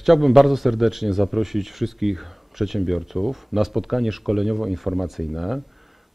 Chciałbym bardzo serdecznie zaprosić wszystkich przedsiębiorców na spotkanie szkoleniowo-informacyjne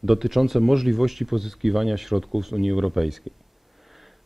dotyczące możliwości pozyskiwania środków z Unii Europejskiej.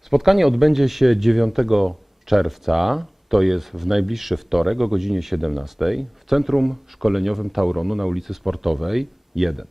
Spotkanie odbędzie się 9 czerwca, to jest w najbliższy wtorek o godzinie 17 w Centrum Szkoleniowym Tauronu na ulicy Sportowej 1.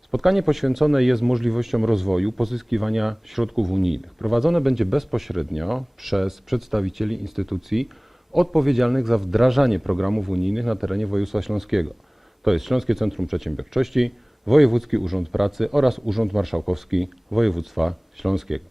Spotkanie poświęcone jest możliwościom rozwoju pozyskiwania środków unijnych. Prowadzone będzie bezpośrednio przez przedstawicieli instytucji odpowiedzialnych za wdrażanie programów unijnych na terenie województwa śląskiego. To jest Śląskie Centrum Przedsiębiorczości, Wojewódzki Urząd Pracy oraz Urząd Marszałkowski Województwa Śląskiego.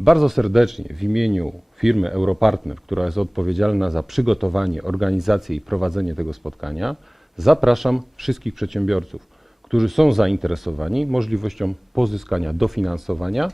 Bardzo serdecznie w imieniu firmy Europartner, która jest odpowiedzialna za przygotowanie, organizację i prowadzenie tego spotkania, zapraszam wszystkich przedsiębiorców, którzy są zainteresowani możliwością pozyskania dofinansowania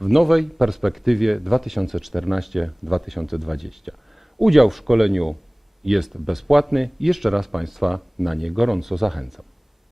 w nowej perspektywie 2014-2020. Udział w szkoleniu jest bezpłatny jeszcze raz Państwa na nie gorąco zachęcam.